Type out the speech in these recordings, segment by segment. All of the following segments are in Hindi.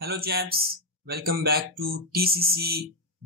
Hello chaps welcome back to TCC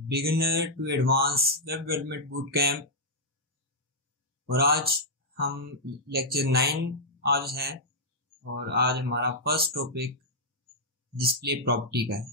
beginner to advance web development boot camp और आज हम लेक्चर नाइन आज है और आज हमारा फ़र्स्ट टॉपिक डिस्प्ले प्रॉपर्टी का है।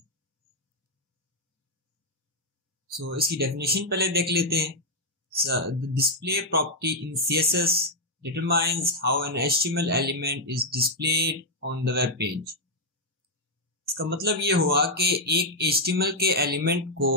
सो so, इसकी डेफिनेशन पहले देख लेते हैं। Display property in C S S determines how an HTML element is displayed on the web page इसका मतलब ये हुआ कि एक HTML के एलिमेंट को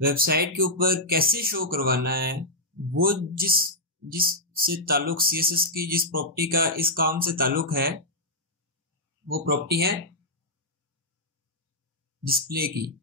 वेबसाइट के ऊपर कैसे शो करवाना है, वो जिस जिस से ताल्लुक सीएसएस की जिस प्रॉपर्टी का इस काम से ताल्लुक है, वो प्रॉपर्टी है डिस्प्ले की।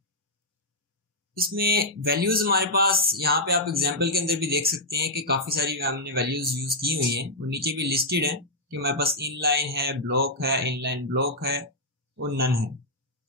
इसमें वैल्यूज़ हमारे पास, यहाँ पे आप एग्जांपल के अंदर भी देख सकते हैं कि काफ़ी सारी हमने वैल्यूज़ यूज़ की हुई हैं, वो नीचे भी लिस्टेड है कि हमारे पास इनलाइन है ब्लॉक है इनलाइन ब्लॉक है। और नन है।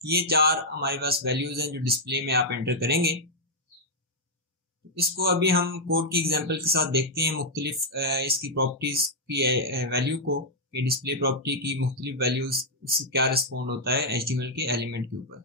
ये चार हमारे पास वैल्यूज़ हैं जो डिस्प्ले में आप एंटर करेंगे। इसको अभी हम कोड की एग्ज़ाम्पल के साथ देखते हैं मुख्तलिफ़ इसकी प्रॉपर्टीज़ की वैल्यू को, कि डिस्प्ले प्रॉपर्टी की मुख्तलिफ़ वैल्यूज़ क्या रिस्पॉन्ड होता है एच के एलिमेंट के ऊपर।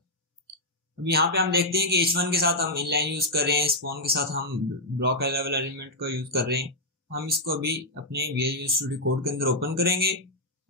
अब यहाँ पे हम देखते हैं कि एच के साथ हम इनलाइन यूज़ कर रहे हैं स्पॉन के साथ हम ब्लॉक लेवल एलिमेंट का यूज़ कर रहे हैं। हम इसको अभी अपने वी स्टूडियो कोड के अंदर ओपन करेंगे।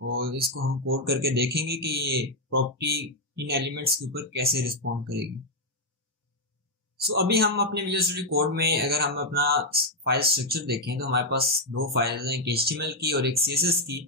और इसको हम कोड करके देखेंगे कि ये प्रॉपर्टी इन एलिमेंट्स के ऊपर कैसे रिस्पॉन्ड करेगी। सो so, अभी हम अपने विजुअल स्टूडियो कोड में अगर हम अपना फ़ाइल स्ट्रक्चर देखें तो हमारे पास दो फाइल्स हैं एक एच की और एक सीएसएस की।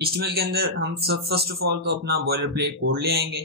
एच के अंदर हम सब फ़र्स्ट ऑफ़ ऑल तो अपना बॉयलर प्लेट कोड ले आएँगे।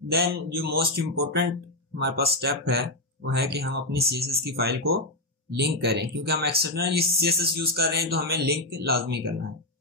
देन जो मोस्ट इम्पोर्टेंट हमारे पास स्टेप है वो है कि हम अपनी सी की फ़ाइल को लिंक करें। क्योंकि हम एक्सटर्नल सी यूज़ कर रहे हैं तो हमें लिंक लाजमी करना है।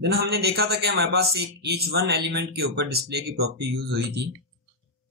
देन हमने देखा था कि हमारे पास एक एच वन एलिमेंट के ऊपर डिस्प्ले की प्रॉपर्टी यूज़ हुई थी।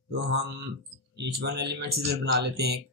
तो हम एच वन एलिमेंट इधर बना लेते हैं। एक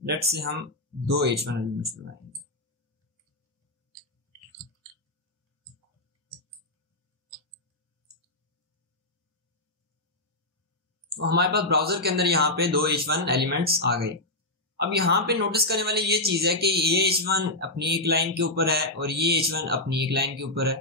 लेट से हम दो एच वन एलिमेंट्स बनाएँगे। तो हमारे पास ब्राउज़र के अंदर यहाँ पे दो एच वन एलिमेंट्स आ गए अब यहाँ पे नोटिस करने वाली ये चीज़ है कि ये एच वन अपनी एक लाइन के ऊपर है और ये एच वन अपनी एक लाइन के ऊपर है।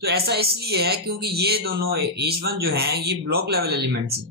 तो ऐसा इसलिए है क्योंकि ये दोनों एच वन जो है, ये ब्लॉक लेवल एलिमेंट्स हैं।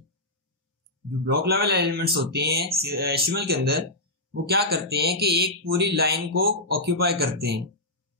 जो ब्लॉक लेवल एलिमेंट्स होते हैं एच के अंदर, वो क्या करते हैं कि एक पूरी लाइन को ऑक्यूपाई करते हैं।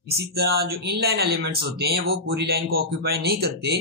इसी तरह जो इनलाइन एलिमेंट्स होते हैं, वो पूरी लाइन को ऑक्यूपाई नहीं करते,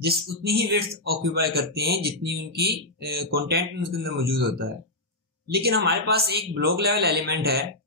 जिस उतनी ही विड्थ ऑक्यूपाई करते हैं, जितनी उनकी कंटेंट उसके अंदर मौजूद होता है। लेकिन हमारे पास एक ब्लॉक लेवल एलिमेंट है।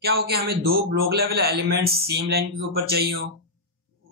क्या हो गया, हमें दो block level element same line के ऊपर चाहिए हो?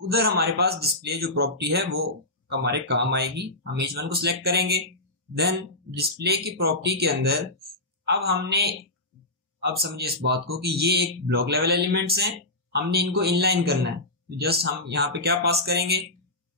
उधर हमारे पास डिस्प्ले जो प्रॉपर्टी है, वो हमारे काम आएगी। हम एच वन को सिलेक्ट करेंगे। देन डिस्प्ले की प्रॉपर्टी के अंदर, अब हमने, अब समझे इस बात को कि ये एक ब्लॉक लेवल एलिमेंट्स हैं। हमने इनको इनलाइन करना है। तो जस्ट हम यहाँ पे क्या पास करेंगे?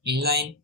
इनलाइन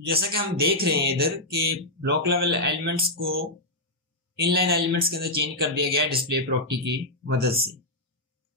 जैसा कि हम देख रहे हैं इधर के ब्लॉक लेवल एलिमेंट्स को इनलाइन एलिमेंट्स के अंदर चेंज कर दिया गया है डिस्प्ले प्रॉपर्टी की मदद से।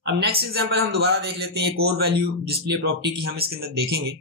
अब नेक्स्ट एग्जांपल हम दोबारा देख लेते हैं एक और वैल्यू डिस्प्ले प्रॉपर्टी की हम इसके अंदर देखेंगे।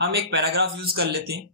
हम एक पैराग्राफ यूज़ कर लेते हैं।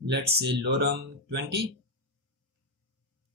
लेट्स से लोरम ट्वेंटी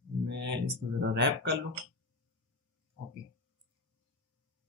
मैं इसको जरा रैप कर लू। ओके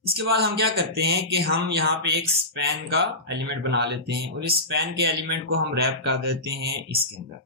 इसके बाद हम क्या करते हैं कि हम यहाँ पे एक स्पैन का एलिमेंट बना लेते हैं और इस स्पैन के एलिमेंट को हम रैप कर देते हैं इसके अंदर।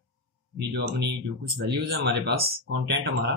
ये जो अपनी जो कुछ वैल्यूज़ है हमारे पास कंटेंट हमारा,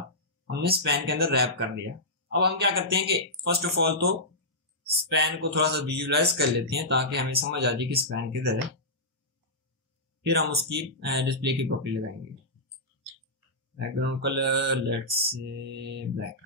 हमने स्पैन के अंदर रैप कर दिया। अब हम क्या करते हैं कि फ़र्स्ट ऑफ़ ऑल तो स्पैन को थोड़ा सा विजुलाइज कर लेते हैं ताकि हमें समझ आ जाए कि स्पैन किधर है। फिर हम उसकी डिस्प्ले की कॉपी लगाएँगे। बैकग्राउंड कलर लेट्स ब्लैक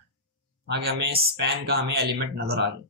आगे हमें स्पैन का हमें एलिमेंट नज़र आ जाए।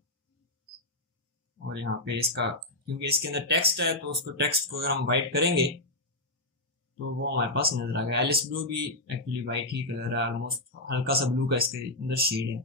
और यहाँ पे इसका, क्योंकि इसके अंदर टेक्स्ट है तो उसको टेक्स्ट को अगर हम वाइट करेंगे तो वो हमारे पास नज़र आ गया। एलिस ब्लू भी एक्चुअली वाइट ही कलर है ऑलमोस्ट हल्का सा ब्लू का इसके अंदर शेड है।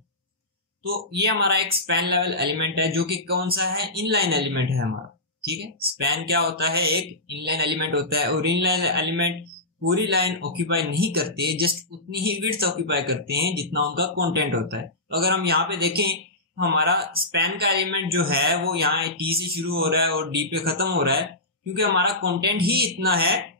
तो ये हमारा एक स्पैन लेवल एलिमेंट है, जो कि कौन सा है? इनलाइन एलिमेंट है हमारा, ठीक है? स्पैन क्या होता है? एक इनलाइन एलिमेंट होता है, और इनलाइन एलिमेंट पूरी लाइन ऑक्यूपाई नहीं करते जस्ट उतनी ही विड्थ ऑक्यूपाई करते हैं, जितना उनका कंटेंट होता है। तो अगर हम यहाँ पे देखें, हमारा स्पैन का एलिमेंट जो है, वो यहाँ टी से शुरू हो रहा है और डी पे खत्म हो रहा है, क्योंकि हमारा कंटेंट ही इतना है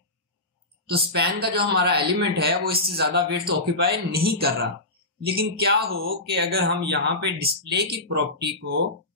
तो स्पैन का जो हमारा एलिमेंट है, वो इससे ज़्यादा विड्थ ऑक्यूपाई नहीं कर रहा। लेकिन क्या हो कि अगर हम यहाँ पे डिस्प्ले की प्रॉपर्टी को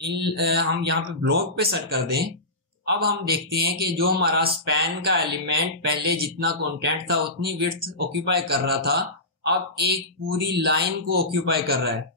इन हम यहाँ पे ब्लॉक पे सेट कर दें, अब हम देखते हैं कि जो हमारा स्पैन का एलिमेंट पहले जितना कंटेंट था, उतनी विर्थ ऑक्यूपाई कर रहा था, अब एक पूरी लाइन को ऑक्यूपाई कर रहा है।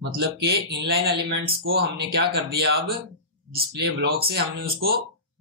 मतलब कि इनलाइन एलिमेंट्स को हमने क्या कर दिया? अब डिस्प्ले ब्लॉक से हमने उसको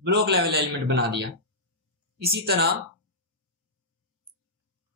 ब्लॉक लेवल एलिमेंट बना दिया। इसी तरह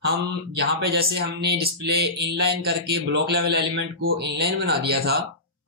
हम यहाँ पे जैसे हमने डिस्प्ले इनलाइन करके ब्लॉक लेवल एलिमेंट को इनलाइन बना दिया था,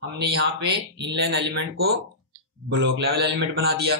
हमने यहाँ पे इनलाइन एलिमेंट को ब्लॉक लेवल एलिमेंट बना दिया।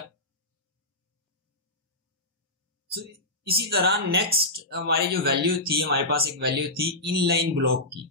तो इसी तरह नेक्स्ट हमारी जो वैल्यू थी, हमारे पास एक वैल्यू थी इनलाइन ब्लॉक की।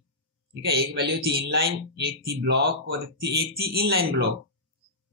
ठीक है, एक वैल्यू थी इनलाइन एक थी ब्लॉक और एक थी इनलाइन ब्लॉक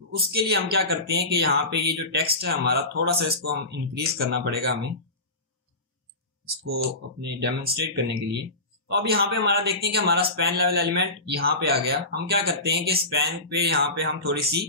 तो उसके लिए हम क्या करते हैं कि यहाँ पे ये जो टेक्स्ट है हमारा, थोड़ा सा इसको हम इंक्रीज करना पड़ेगा हमें, इसको अपने डेमोन्स्ट्रेट करने के लिए। तो अब यहाँ पे हमारा देखते हैं कि हमारा स्पैन लेवल एलिमेंट यहाँ पे आ गया। हम क्या करते हैं कि स्पैन पे यहाँ पे हम थोड़ी सी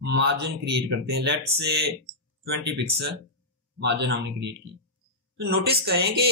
मार्जिन क्रिएट करते हैं। Let's say twenty pixel margin हमने क्रिएट की। तो नोटिस करें कि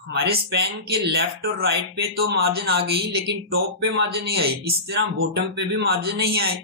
हमारे स्पैन के लेफ़्ट और राइट पे तो मार्जिन आ गई, लेकिन टॉप पे मार्जिन नहीं आई। इस तरह बॉटम पे भी मार्जिन नहीं आए।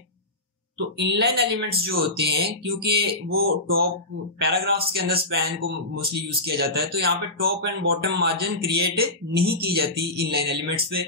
तो इनलाइन एलिमेंट्स जो होते हैं, क्योंकि वो टॉप पैराग्राफ्स के अंदर स्पैन को मोस्टली यूज़ किया जाता है तो यहाँ पे top and bottom margin create नहीं की जाती इनलाइन एलिमेंट्स पे।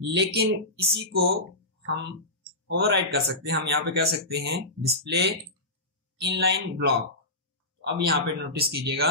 लेकिन इसी को हम ओवरराइड कर सकते हैं, हम यहाँ पे कह सकते हैं डिस्प्ले इनलाइन ब्लॉक अब यहाँ पे नोटिस कीजिएगा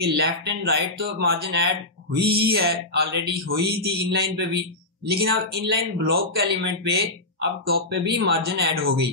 कि लेफ़्ट एंड राइट तो मार्जिन ऐड हुई ही है ऑलरेडी हुई थी इनलाइन पे भी। लेकिन अब इनलाइन ब्लॉक के एलिमेंट पे, अब टॉप पे भी मार्जिन ऐड हो गई।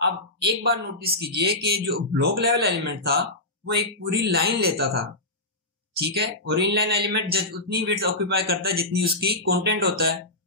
अब एक बार नोटिस कीजिए कि जो ब्लॉक लेवल एलिमेंट था, वो एक पूरी लाइन लेता था। ठीक है? और इन लाइन एलिमेंट उतनी विड्थ ऑक्यूपाई करता है, जितनी उसकी कंटेंट होता है।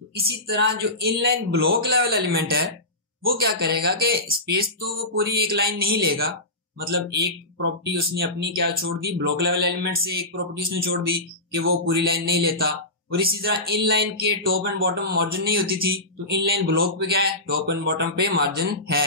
तो इसी तरह जो इनलाइन ब्लॉक लेवल एलिमेंट है, वो क्या करेगा कि स्पेस तो वो पूरी एक लाइन नहीं लेगा। मतलब एक प्रॉपर्टी उसने अपनी क्या छोड़ दी? ब्लॉक लेवल एलिमेंट से एक प्रॉपर्टी उसने छोड़ दी कि वो पूरी लाइन नहीं लेता। और इसी तरह इन लाइन के टॉप एंड बॉटम मार्जिन नहीं होती थी तो इन लाइन ब्लॉक पे क्या है? टॉप एंड बॉटम पे मार्जिन है।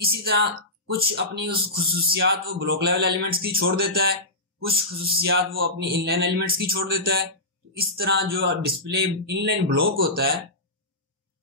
इसी तरह कुछ अपनी उस खसूसियात वो ब्लॉक लेवल एलिमेंट्स की छोड़ देता है, कुछ खसूसियात वो अपनी इनलाइन एलिमेंट्स की छोड़ देता है। तो इस तरह जो डिस्प्ले इनलाइन ब्लॉक होता है,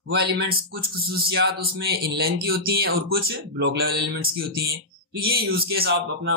वो एलिमेंट्स कुछ खसूसियात उसमें इनलाइन की होती हैं और कुछ ब्लॉक लेवल एलिमेंट्स की होती हैं। तो ये यूज़ केस आप अपना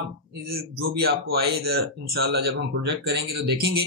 जो भी आपको आए इधर इनशाला जब हम प्रोजेक्ट करेंगे तो देखेंगे।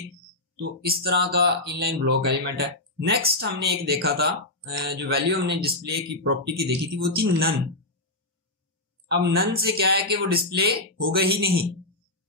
तो इस तरह का इनलाइन ब्लॉक एलिमेंट है। नेक्स्ट हमने एक देखा था जो वैल्यू हमने डिस्प्ले की प्रॉपर्टी की देखी थी, वो थी नन अब नन से क्या है कि वो डिस्प्ले होगा ही नहीं।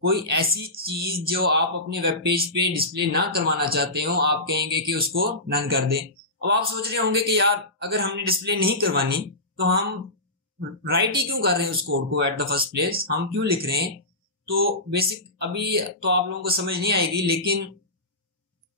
कोई ऐसी चीज़ जो आप अपने वेब पेज पे डिस्प्ले ना करवाना चाहते हो, आप कहेंगे कि उसको नन कर दें। अब आप सोच रहे होंगे कि यार, अगर हमने डिस्प्ले नहीं करवानी तो हम राइट ही क्यों कर रहे हैं उस कोड को एट द फ़र्स्ट प्लेस हम क्यों लिख रहे हैं? तो बेसिक अभी तो आप लोगों को समझ नहीं आएगी, लेकिन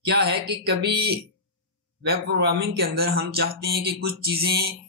क्या है कि कभी वेब प्रोग्रामिंग के अंदर हम चाहते हैं कि कुछ चीज़ें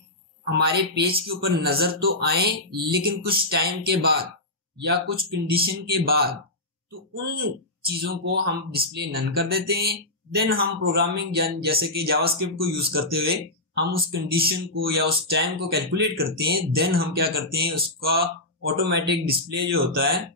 हमारे पेज के ऊपर नज़र तो आए, लेकिन कुछ टाइम के बाद या कुछ कंडीशन के बाद तो उन चीज़ों को हम डिस्प्ले नन कर देते हैं। देन हम प्रोग्रामिंग जैसे कि जावास्क्रिप्ट को यूज़ करते हुए हम उस कंडीशन को या उस टाइम को कैलकुलेट करते हैं। देन हम क्या करते हैं, उसका ऑटोमेटिक डिस्प्ले जो होता है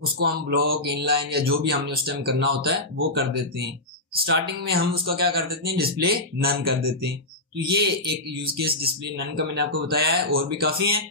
उसको हम ब्लॉक इनलाइन या जो भी हमने उस टाइम करना होता है, वो कर देते हैं। स्टार्टिंग में हम उसका क्या कर देते हैं? डिस्प्ले नन कर देते हैं। तो ये एक यूज़ केस डिस्प्ले नन का मैंने आपको बताया है, और भी काफ़ी है।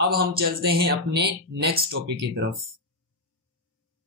अब हम चलते हैं अपने नेक्स्ट टॉपिक की तरफ़।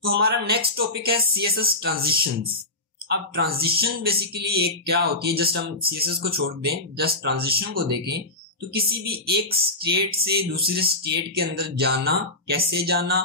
तो हमारा नेक्स्ट टॉपिक है सी एस एस ट्रांजिशन अब ट्रांजिशन बेसिकली एक क्या होती है? जस्ट हम सी एस एस को छोड़ दें जस्ट ट्रांजिशन को देखें तो किसी भी एक स्टेट से दूसरे स्टेट के अंदर जाना, कैसे जाना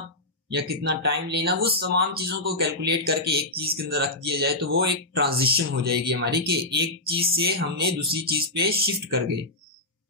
या कितना टाइम लेना, वो तमाम चीज़ों को कैलकुलेट करके एक चीज़ के अंदर रख दिया जाए तो वो एक ट्रांजिशन हो जाएगी हमारी कि एक चीज़ से हमने दूसरी चीज़ पे शिफ्ट कर गए।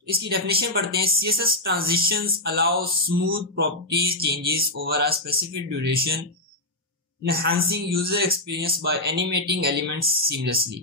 इसकी डेफिनेशन पढ़ते हैं। C S S transition allow smooth properties changes over a specific duration enhancing user experience by animating elements seamlessly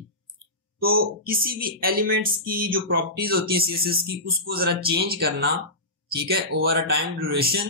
तो किसी भी एलिमेंट्स की जो प्रॉपर्टीज़ होती है सीएसएस की, उसको जरा चेंज करना, ठीक है ओवर अ टाइम ड्यूरेशन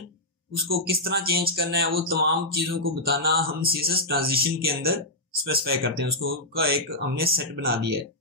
उसको किस तरह चेंज करना है वो तमाम चीज़ों को बताना हम सी ट्रांजिशन के अंदर स्पेसिफाई करते हैं। उसको का एक हमने सेट बना दिया है।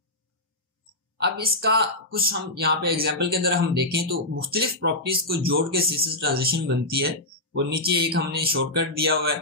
अब इसका कुछ हम यहाँ पे एग्ज़ाम्पल के अंदर हम देखें तो मुख्तलिफ़ प्रॉपर्टीज़ को जोड़ के सी ट्रांजिशन बनती है और नीचे एक हमने शॉर्टकट दिया हुआ है।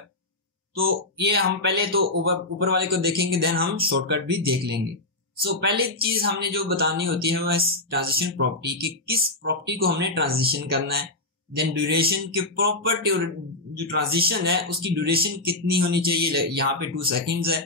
तो ये हम पहले तो ऊपर ऊपर वाले को देखेंगे देन हम शॉर्टकट भी देख लेंगे। सो so, पहली चीज़ हमने जो बतानी होती है वह ट्रांजिशन प्रॉपर्टी कि किस प्रॉपर्टी को हमने ट्रांजिशन करना है। देन ड्यूरेशन के प्रॉपर्टी और जो ट्रांजिशन है, उसकी ड्यूरेशन कितनी होनी चाहिए? यहाँ पे टू सेकेंड्स है।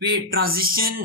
फिर ट्रांजिशन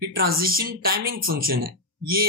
फिर ट्रांजिशन टाइमिंग फ़ंक्शन है। ये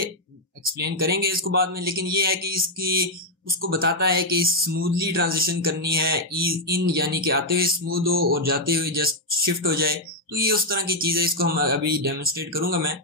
एक्सप्लेन करेंगे इसको बाद में, लेकिन ये है कि इसकी, उसको बताता है कि स्मूथली ट्रांजिशन करनी है ईज इन यानी कि आते हुए स्मूथ हो और जाते हुए जस्ट शिफ्ट हो जाए। तो ये उस तरह की चीज़ है, इसको हम अभी डेमोन्स्ट्रेट करूँगा मैं।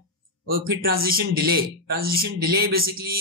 और फिर transition delay transition delay basically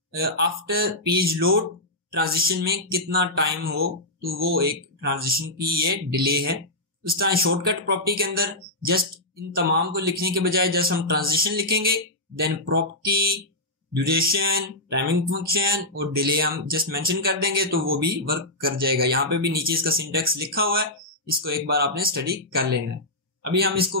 after page load transition में कितना टाइम हो तो वो एक ट्रांजिशन की ये डिले है। उस तरह शॉर्टकट प्रॉपर्टी के अंदर जस्ट इन तमाम को लिखने के बजाय जस्ट हम ट्रांजिशन लिखेंगे then property duration timing function और डिले हम जस्ट मेंशन कर देंगे तो वो भी वर्क कर जाएगा। यहाँ पे भी नीचे इसका सिंटेक्स लिखा हुआ है, इसको एक बार आपने स्टडी कर लेना है। अभी हम इसको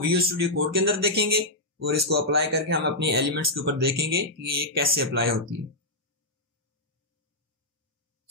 वीओ स्टूडियो कोड के अंदर देखेंगे और इसको अप्लाई करके हम अपने एलिमेंट्स के ऊपर देखेंगे कि ये कैसे अप्लाई होती है।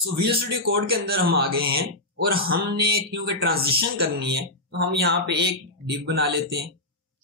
सो वीओ स्टूडियो कोड के अंदर हम आ गए हैं और हमने क्योंकि ट्रांजिशन करनी है तो हम यहाँ पे एक डिप बना लेते हैं,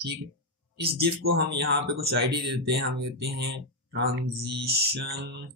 ठीक है? इस डिव को हम यहाँ पे कुछ आईडी देते हैं, हम देते हैं ट्रांजिशन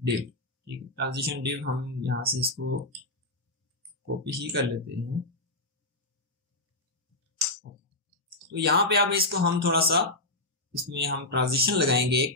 डिव ठीक है? ट्रांजिशन डिव हम यहाँ से इसको कॉपी ही कर लेते हैं। तो यहाँ पे अब इसको हम थोड़ा सा, इसमें हम ट्रांजिशन लगाएँगे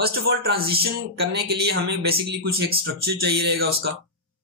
फ़र्स्ट ऑफ़ ऑल ट्रांजिशन करने के लिए हमें बेसिकली कुछ एक स्ट्रक्चर चाहिए रहेगा उसका।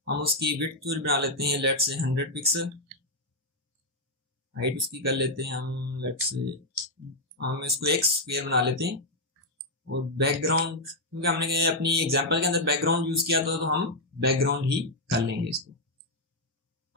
हम उसकी विथ टूल बना लेते हैं लेट से हंड्रेड पिक्सल हाइट उसकी कर लेते हैं हम लेट से हम इसको एक स्क्वेयर बना लेते हैं। और बैकग्राउंड क्योंकि हमने अपनी एग्जांपल के अंदर बैकग्राउंड यूज़ किया था तो हम बैकग्राउंड ही कर लेंगे इसको।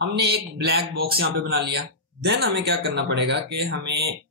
हमने एक ब्लैक बॉक्स यहाँ पे बना लिया। देन हमें क्या करना पड़ेगा कि हमें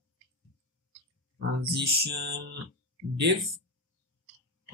ट्रांजिशन डिव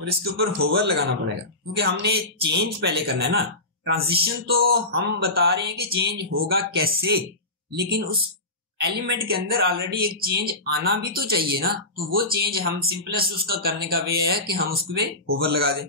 और इसके ऊपर होवर लगाना पड़ेगा। क्योंकि हमने चेंज पहले करना है ना। ट्रांजिशन तो हम बता रहे हैं कि चेंज होगा कैसे। लेकिन उस एलिमेंट के अंदर ऑलरेडी एक चेंज आना भी तो चाहिए ना। तो वो चेंज हम सिंपलेस्ट उसका करने का वे है कि हम उसके पे ओवर लगा दें।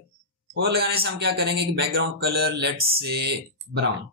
होवर लगाने से हम क्या करेंगे कि background colour let say brown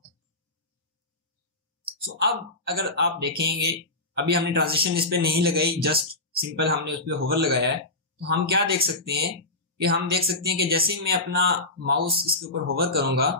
so अब अगर आप देखेंगे, अभी हमने ट्रांजिशन इस पे नहीं लगाई जस्ट सिंपल हमने उस पर होवर लगाया है। तो हम क्या देख सकते हैं? कि हम देख सकते हैं कि जैसे ही मैं अपना माउस इसके ऊपर होवर करूँगा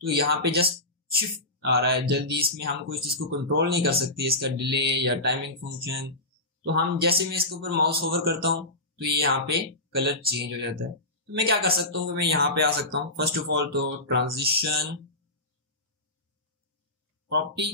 तो यहाँ पे जस्ट शिफ्ट आ रहा है। जल्दी इसमें हम कुछ चीज़ को कंट्रोल नहीं कर सकते, इसका डिले या टाइमिंग फ़ंक्शन तो हम जैसे मैं इसके ऊपर माउस होवर करता हूँ तो ये यहाँ पे कलर चेंज हो जाता है। तो मैं क्या कर सकता हूँ कि मैं यहाँ पे आ सकता हूँ। फ़र्स्ट ऑफ़ ऑल तो transition property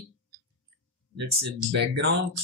let's say background,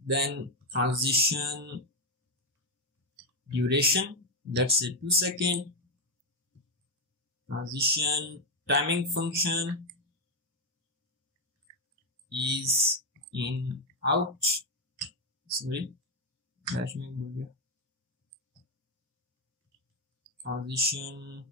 then transition duration let's say two second transition timing function is in out sorry dash में transition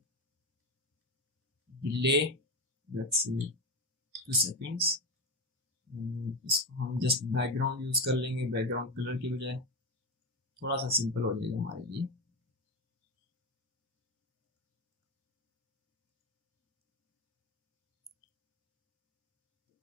delay let's say two seconds इसको हम जस्ट बैकग्राउंड यूज़ कर लेंगे बैकग्राउंड कलर की बजाय थोड़ा सा सिंपल हो जाएगा हमारे लिए।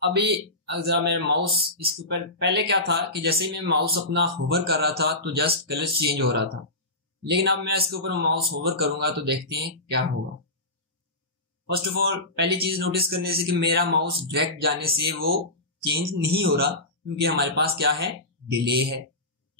अभी अगर मेरा माउस इसके ऊपर, पहले क्या था कि जैसे ही मैं माउस अपना होवर कर रहा था तो जस्ट कलर चेंज हो रहा था। लेकिन अब मैं इसके ऊपर माउस होवर करूँगा तो देखते हैं क्या होगा। फ़र्स्ट ऑफ़ ऑल पहली चीज़ नोटिस करने से कि मेरा माउस डायरेक्ट जाने से वो चेंज नहीं हो रहा, क्योंकि हमारे पास क्या है? डिले है।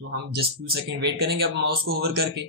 तो हम जस्ट टू सेकेंड वेट करेंगे अब माउस को होवर करके।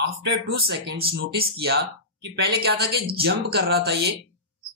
आफ्टर टू सेकेंड्स नोटिस किया कि पहले क्या था कि जंप कर रहा था ये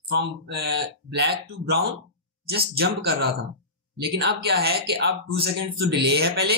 from black to brown just jump कर रहा था। लेकिन अब क्या है कि अब टू सेकेंड तो डिले है पहले।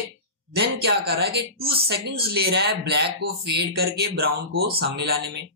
देन क्या कर रहा है कि टू सेकेंड्स ले रहा है ब्लैक को फेड करके ब्राउन को सामने लाने में।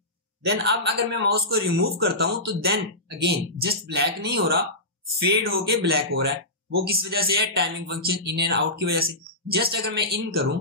देन अब अगर मैं माउस को रिमूव करता हूँ तो देन अगेन जस्ट ब्लैक नहीं हो रहा। फेड होके ब्लैक हो रहा है। वो किस वजह से है? Timing function in and out की वजह से। जस्ट अगर मैं इन करूँ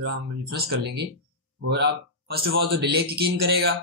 हम रिफ्रेश कर लेंगे। और अब फ़र्स्ट ऑफ़ ऑल तो डिले किक इन करेगा।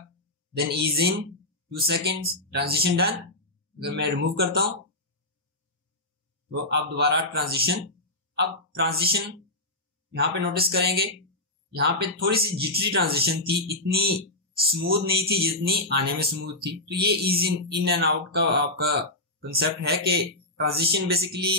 Then is in two seconds transition done अगर मैं रिमूव करता हूँ तो अब दोबारा ट्रांजिशन अब ट्रांजिशन यहाँ पे नोटिस करेंगे। यहाँ पे थोड़ी सी जिटरी ट्रांजिशन थी, इतनी स्मूथ नहीं थी, जितनी आने में स्मूथ थी। तो ये is in in and out का आपका कंसेप्ट है कि ट्रांजिशन बेसिकली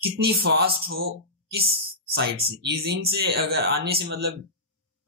कितनी फास्ट हो, किस साइड से। इज़ इन से अगर आने से मतलब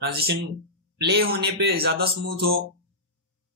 ट्रांजिशन प्ले होने पे ज़्यादा स्मूथ हो,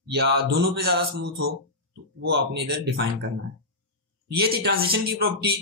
या दोनों पे ज़्यादा स्मूथ हो तो वो आपने इधर डिफाइन करना है। ये थी ट्रांजिशन की प्रॉपर्टी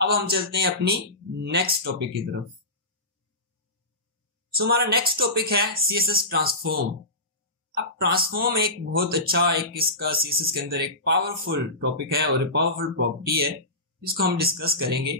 अब हम चलते हैं अपनी नेक्स्ट टॉपिक की तरफ़। सो हमारा नेक्स्ट टॉपिक है सी एस एस ट्रांसफॉर्म अब ट्रांसफॉर्म एक बहुत अच्छा एक इसका सी एस एस के अंदर एक पावरफुल टॉपिक है और पावरफुल प्रॉपर्टी है, जिसको हम डिस्कस करेंगे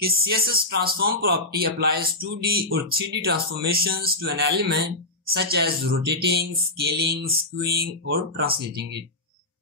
कि C S S transform property applies two D और three D transformation to an element such as rotating scaling skewing और ट्रांसलेटिंग इट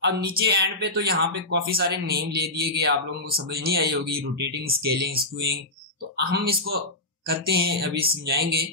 अब नीचे एंड पे तो यहाँ पे काफ़ी सारे नेम ले दिए गए, आप लोगों को समझ नहीं आई होगी रोटेटिंग स्केलिंग स्क्यूइंग तो हम इसको करते हैं, अभी समझाएँगे।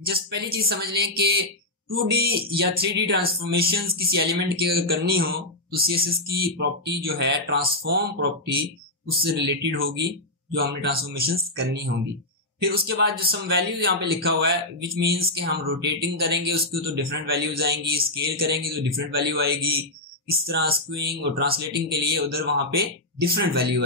जस्ट पहली चीज़ समझ लें कि टू या थ्री डी ट्रांसफॉर्मेशन किसी एलिमेंट की अगर करनी हो तो सीएसएस की प्रॉपर्टी जो है ट्रांसफॉर्म प्रॉपर्टी उससे रिलेटेड होगी, जो हमने ट्रांसफॉर्मेशन करनी होगी। फिर उसके बाद जो सम वैल्यू यहाँ पे लिखा हुआ है विच मीन्स कि हम रोटेटिंग करेंगे, उसकी तो डिफरेंट वैल्यूज़ आएँगी स्केल करेंगे तो डिफरेंट वैल्यू आएगी। इस तरह स्क्यूइंग और ट्रांसलेटिंग के लिए उधर वहाँ पे डिफरेंट वैल्यू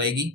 आएगी।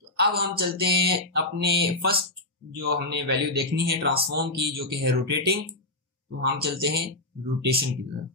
तो अब हम चलते हैं अपने फ़र्स्ट जो हमने वैल्यू देखनी है ट्रांसफॉर्म की, जो कि है रोटेटिंग तो हम चलते हैं रोटेशन की तरफ़।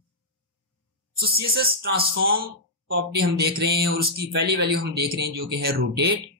So C S S transform property हम देख रहे हैं और उसकी पहली वैल्यू हम देख रहे हैं जो कि है रोटेट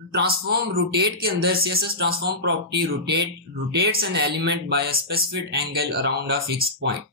ट्रांसफॉर्म रोटेट के अंदर C S S transform property rotate rotates an element by a specific angle around a fix point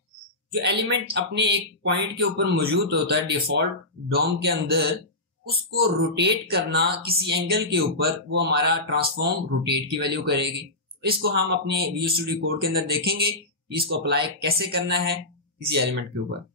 जो एलिमेंट अपने एक पॉइंट के ऊपर मौजूद होता है डिफ़ॉल्ट डोम के अंदर, उसको रोटेट करना किसी एंगल के ऊपर वो हमारा ट्रांसफॉर्म रोटेट की वैल्यू करेगी। इसको हम अपने वी स्टूडियो कोड के अंदर देखेंगे इसको अप्लाई कैसे करना है किसी एलिमेंट के ऊपर।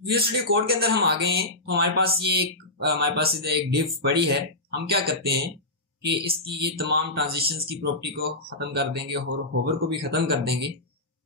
वी स्टूडियो कोड के अंदर हम आ गए हैं तो हमारे पास ये एक, हमारे पास इधर एक डिव पड़ी है। हम क्या करते हैं कि इसकी ये तमाम ट्रांजिशंस की प्रॉपर्टी को खत्म कर देंगे और होवर को भी खत्म कर देंगे।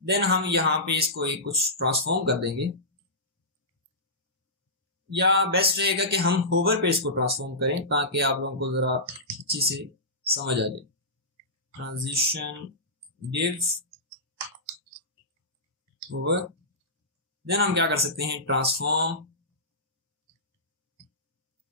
देन हम यहाँ पे इसको एक कुछ ट्रांसफॉर्म कर देंगे। या बेस्ट रहेगा कि हम होवर पे इसको ट्रांसफॉर्म करें ताकि आप लोगों को जरा अच्छी से समझ आ जाए। ट्रांजिशन डिव्स होवर देन हम क्या कर सकते हैं? ट्रांसफॉर्म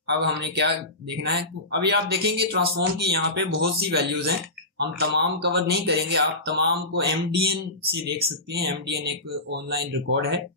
अब हमने क्या देखना है? अभी आप देखेंगे ट्रांसफॉर्म की यहाँ पे बहुत सी वैल्यूज़ हैं। हम तमाम कवर नहीं करेंगे। आप तमाम को एमडीएन से देख सकते हैं। एमडीएन एक ऑनलाइन रिकॉर्ड है।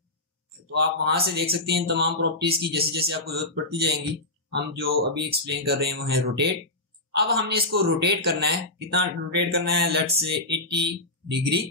तो आप वहाँ से देख सकते हैं तमाम प्रॉपर्टीज़ की। जैसे जैसे आपको ज़रूरत पड़ती जाएँगी। हम जो अभी एक्सप्लेन कर रहे हैं वो है रोटेट अब हमने इसको रोटेट करना है। कितना रोटेट करना है? लेट से 80 डिग्री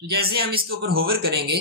तो जैसे हम इसके ऊपर होवर करेंगे,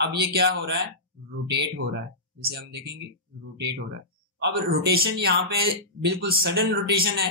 अब ये क्या हो रहा है? रोटेट हो रहा है। जैसे हम देखेंगे रोटेट हो रहा है। अब रोटेशन यहाँ पे बिल्कुल सडन रोटेशन है।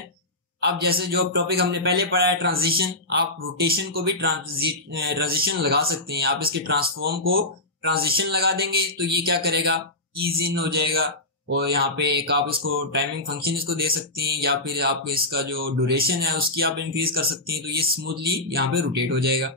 अब जैसे जो टॉपिक हमने पहले पढ़ा है ट्रांजिशन आप रोटेशन को भी ट्रांजिशन लगा सकते हैं। आप इसके ट्रांसफॉर्म को ट्रांजिशन लगा देंगे तो ये क्या करेगा? ईज इन हो जाएगा। और यहाँ पे एक आप इसको टाइमिंग फ़ंक्शन इसको दे सकते हैं या फिर आप इसका जो ड्यूरेशन है उसकी आप इंक्रीज कर सकते हैं तो ये स्मूथली यहाँ पे रोटेट हो जाएगा।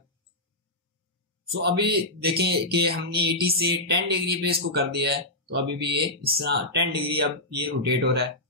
सो so, अभी देखें कि हमने 80 से 10 डिग्री पे इसको कर दिया है तो अभी भी ये इस तरह टेन डिग्री अब ये रोटेट हो रहा है।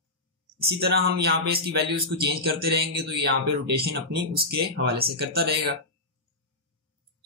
इसी तरह हम यहाँ पे इसकी वैल्यूज़ को चेंज करते रहेंगे तो यहाँ पे रोटेशन अपनी उसके हवाले से करता रहेगा।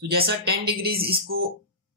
तो जैसा टेन डिग्रीज इसको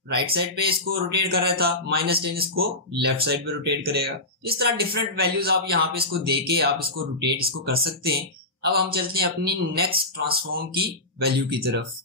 राइट साइड पे इसको रोटेट कर रहा था माइनस टेन इसको लेफ़्ट साइड पे रोटेट करेगा। इस तरह डिफरेंट वैल्यूज़ आप यहाँ पे इसको देके आप इसको रोटेट इसको कर सकते हैं। अब हम चलते हैं अपनी नेक्स्ट ट्रांसफॉर्म की वैल्यू की तरफ़।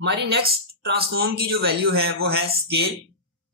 हमारी नेक्स्ट ट्रांसफॉर्म की जो वैल्यू है, वो है scale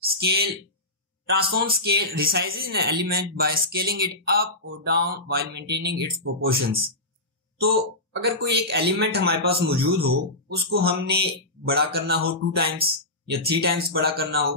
scale transform scale resizes an element by scaling it up or down while maintaining its proportions. तो अगर कोई एक एलिमेंट हमारे पास मौजूद हो, उसको हमने बड़ा करना हो टू टाइम्स या थ्री टाइम्स बड़ा करना हो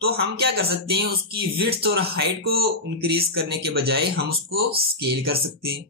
तो हम क्या कर सकते हैं, उसकी विड्थ और हाइट को इंक्रीज करने के बजाय हम उसको स्केल कर सकते हैं।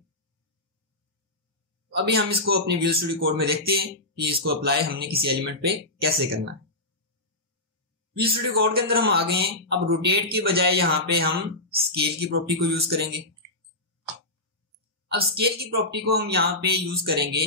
अभी हम इसको अपने व्यू स्टूडियो कोड में देखते हैं कि इसको अप्लाई हमने किसी एलिमेंट पे कैसे करना है। वी स्टूडियो कोड के अंदर हम आ गए हैं। अब रोटेट के बजाय यहाँ पे हम स्केल की प्रॉपर्टी को यूज़ करेंगे। अब स्केल की प्रॉपर्टी को हम यहाँ पे यूज़ करेंगे।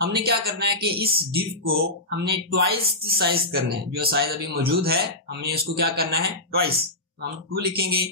हमने क्या करना है कि इस डिव को हमने ट्वाइस साइज़ करना है। जो साइज़ अभी मौजूद है, हमने इसको क्या करना है? ट्वाइस तो हम टू लिखेंगे।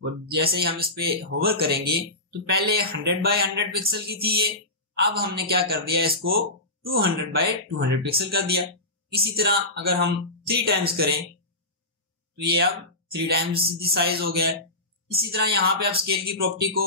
और जैसे ही हम इस पे होवर करेंगे तो पहले हंड्रेड बाय हंड्रेड पिक्सल की थी ये। अब हमने क्या कर दिया इसको? 200 हंड्रेड बाई टू पिक्सल कर दिया। इसी तरह अगर हम थ्री टाइम्स करें तो ये अब थ्री टाइम्स साइज़ हो गया। इसी तरह यहाँ पे आप स्केल की प्रॉपर्टी को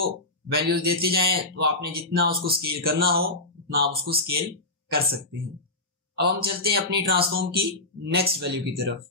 वैल्यूज़ देते जाएँ तो आपने जितना उसको स्केल करना हो उतना आप उसको स्केल कर सकते हैं। अब हम चलते हैं अपनी ट्रांसफॉर्म की नेक्स्ट वैल्यू की तरफ़।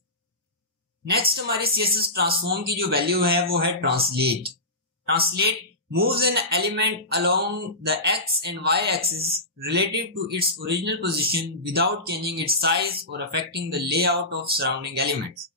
नेक्स्ट हमारी सीएसएस ट्रांसफॉर्म की जो वैल्यू है, वो है translate translate move an element along the X and Y axis relative to its original position without changing its size और affecting the layout of surrounding elements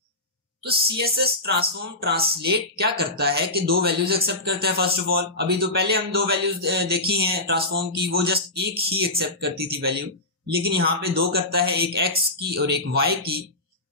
तो C S S transform translate क्या करता है कि दो वैल्यूज़ एक्सेप्ट करता है फ़र्स्ट ऑफ़ ऑल अभी तो पहले हम दो वैल्यूज़ देखी हैं ट्रांसफॉर्म की, वो जस्ट एक ही एक्सेप्ट करती थी वैल्यू लेकिन यहाँ पे दो करता है, एक एक्स की और एक वाई की।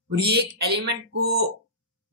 और ये एक एलिमेंट को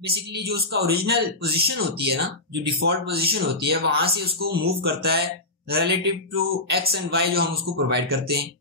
बेसिकली जो उसका ओरिजिनल पोजीशन होती है ना, जो डिफ़ॉल्ट पोजीशन होती है, वहाँ से उसको मूव करता है relative to X and Y जो हम उसको प्रोवाइड करते हैं।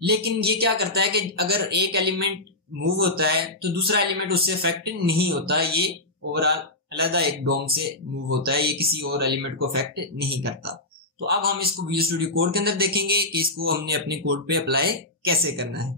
लेकिन ये क्या करता है कि अगर एक एलिमेंट मूव होता है तो दूसरा एलिमेंट उससे अफेक्ट नहीं होता, ये ओवरऑल अलहदा एक डोम से मूव होता है, ये किसी और एलिमेंट को अफेक्ट नहीं करता। तो अब हम इसको विजुअल स्टूडियो कोड के अंदर देखेंगे कि इसको हमने अपने कोड पे अप्लाई कैसे करना है।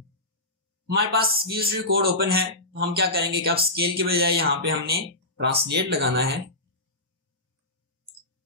हमारे पास विजुअल स्टूडियो कोड ओपन है तो हम क्या करेंगे कि अब स्केल के बजाय यहाँ पे हमने ट्रांसलेट लगाना है।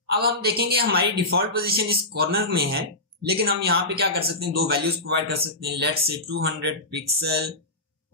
अब हम देखेंगे हमारी डिफ़ॉल्ट पोजीशन इस कॉर्नर में है, लेकिन हम यहाँ पे क्या कर सकते हैं, दो वैल्यूज़ प्रोवाइड कर सकते हैं। लेट से 200 पिक्सल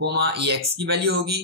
कोमा ई एक्स की वैल्यू होगी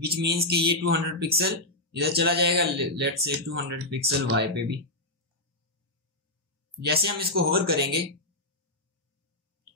विच मीन्स कि ये 200 पिक्सल इधर चला जाएगा लेट से 200 पिक्सल वाई पे भी। जैसे हम इसको होवर करेंगे,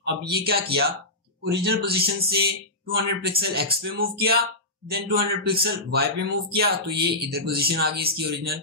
अब ये क्या किया? ओरिजिनल पोजीशन से 200 पिक्सल एक्स पे मूव किया देन 200 पिक्सल वाई पे मूव किया तो ये इधर पोजीशन आ गई इसकी ओरिजिनल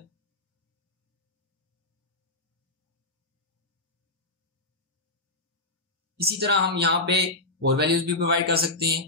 इसी तरह हम यहाँ पे और वैल्यूज़ भी प्रोवाइड कर सकते हैं।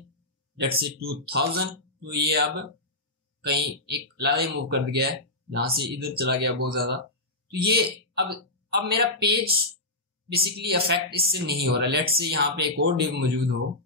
लेट से 2000 तो ये अब कहीं एक अलग ही मूव कर दिया है यहाँ से इधर चला गया बहुत ज़्यादा। तो ये अब अब मेरा पेज बेसिकली अफेक्ट इससे नहीं हो रहा। लेट से यहाँ पे एक और डिव मौजूद हो।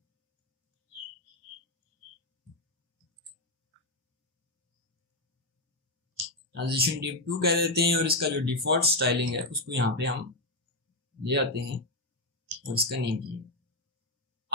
ट्रांजिशन डिव टू कह देते हैं और इसका जो डिफ़ॉल्ट स्टाइलिंग है, उसको यहाँ पे हम ले आते हैं और इसका नेम किया।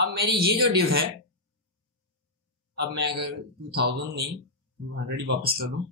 अब मेरी ये जो डिव है, अब मैं अगर टू थाउज़ेंड नहीं टू हंड्रेड ही वापस कर दूँ।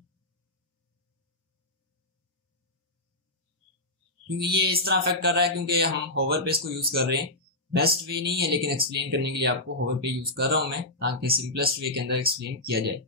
क्योंकि ये इस तरह अफेक्ट कर रहा है क्योंकि हम होवर पे इसको यूज़ कर रहे हैं। बेस्ट वे नहीं है, लेकिन एक्सप्लेन करने के लिए आपको होवर पे यूज़ कर रहा हूँ मैं, ताकि सिंपलेस्ट वे के अंदर एक्सप्लेन किया जाए।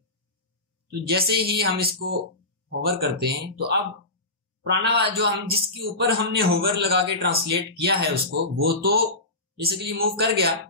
तो जैसे ही हम इसको होवर करते हैं तो अब पुराना जो हम, जिसके ऊपर हमने होवर लगा के ट्रांसलेट किया है उसको, वो तो बेसिकली मूव कर गया।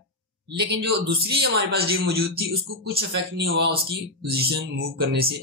लेकिन जो दूसरी हमारे पास डिव मौजूद थी, उसको कुछ इफ़ेक्ट नहीं हुआ उसकी पोजीशन मूव करने से।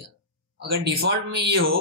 अगर डिफ़ॉल्ट में ये हो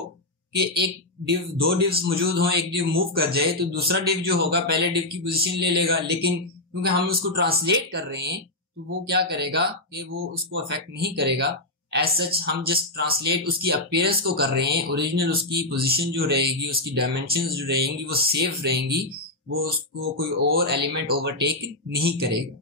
कि एक डिव दो डिव्स मौजूद हो, एक डिव मूव कर जाए तो दूसरा डिव जो होगा, पहले डिव की पोजीशन ले लेगा। लेकिन क्योंकि हम उसको ट्रांसलेट कर रहे हैं तो वो क्या करेगा कि वो उसको अफेक्ट नहीं करेगा। एज सच हम जस्ट ट्रांसलेट उसकी अपियरेंस को कर रहे हैं। ओरिजिनल उसकी पोजीशन जो रहेगी, उसकी डायमेंशन जो रहेंगी, वो सेफ़ रहेंगी। वो उसको कोई और एलिमेंट ओवरटेक नहीं करेगा।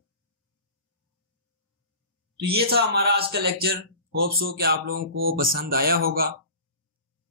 तो ये था हमारा आज का लेक्चर होप सो कि आप लोगों को पसंद आया होगा.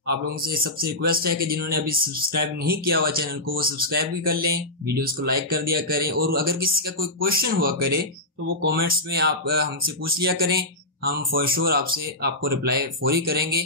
आप लोगों से सबसे रिक्वेस्ट है कि जिन्होंने अभी सब्सक्राइब नहीं किया हुआ चैनल को, वो सब्सक्राइब भी कर लें वीडियोस को लाइक कर दिया करें और अगर किसी का कोई क्वेश्चन हुआ करे तो वो कमेंट्स में आप हमसे पूछ लिया करें. हम फॉर श्योर आपसे, आपको रिप्लाई फौरी करेंगे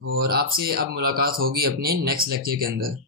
और आपसे अब मुलाकात होगी अपने नेक्स्ट लेक्चर के अंदर.